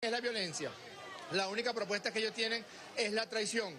es la violencia. La única propuesta que ellos tienen es la traición.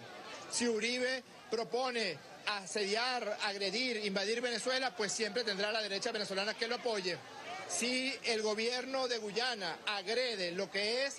Si Uribe propone asediar, agredir, invadir Venezuela, pues siempre tendrá la derecha venezolana que lo apoye. Si el gobierno de Guyana agrede lo que es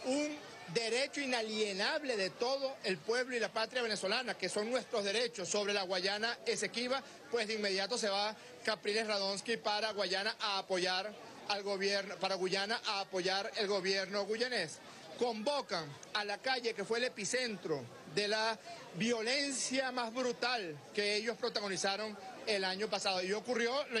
un derecho inalienable de todo el pueblo y la patria venezolana, que son nuestros derechos sobre la Guayana Esequiba, pues de inmediato se va Capriles Radonsky para Guayana a apoyar al gobierno, para Guyana a apoyar el gobierno guyanés. Convocan a la calle que fue el epicentro de la violencia más brutal que ellos protagonizaron el año pasado. Y ocurrió lo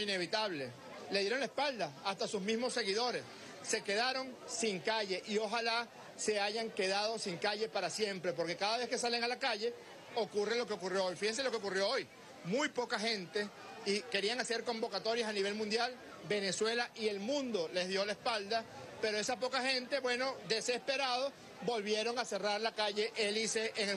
inevitable. Le dieron la espalda hasta sus mismos seguidores. Se quedaron sin calle y ojalá se hayan quedado sin calle para siempre, porque cada vez que salen a la calle ocurre lo que ocurrió hoy. Fíjense lo que ocurrió hoy. Muy poca gente y querían hacer convocatorias a nivel mundial. Venezuela y el mundo les dio la espalda, pero esa poca gente, bueno, desesperados, volvieron a cerrar la calle Hélice en el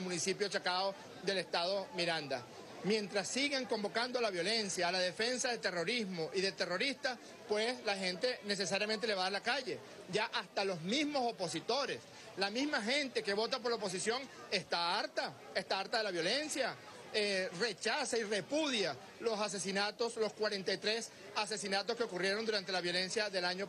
municipio de Chacao del estado Miranda. Mientras sigan convocando la violencia, a la defensa del terrorismo y de terroristas, pues la gente necesariamente le va a dar la calle. Ya hasta los mismos opositores, la misma gente que vota por la oposición está harta, está harta de la violencia, eh, rechaza y repudia los asesinatos, los 43 asesinatos que ocurrieron durante la violencia del año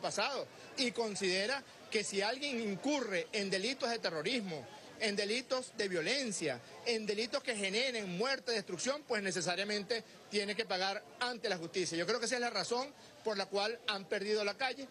pasado y considera que si alguien incurre en delitos de terrorismo, en delitos de violencia, en delitos que generen muerte, destrucción, pues necesariamente tiene que pagar ante la justicia. Yo creo que esa es la razón por la cual han perdido la calle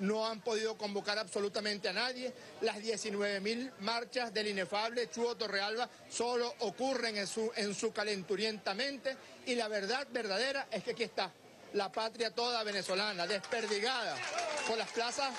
no han podido convocar absolutamente a nadie. Las 19 mil marchas del inefable Chuo Torrealba solo ocurren en su, en su calenturientamente y la verdad verdadera es que aquí está la patria toda venezolana, desperdigada por las plazas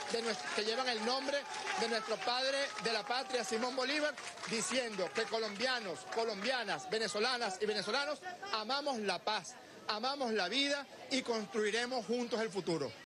que llevan el nombre de nuestro padre de la patria, Simón Bolívar, diciendo que colombianos, colombianas, venezolanas y venezolanos amamos la paz, amamos la vida y construiremos juntos el futuro.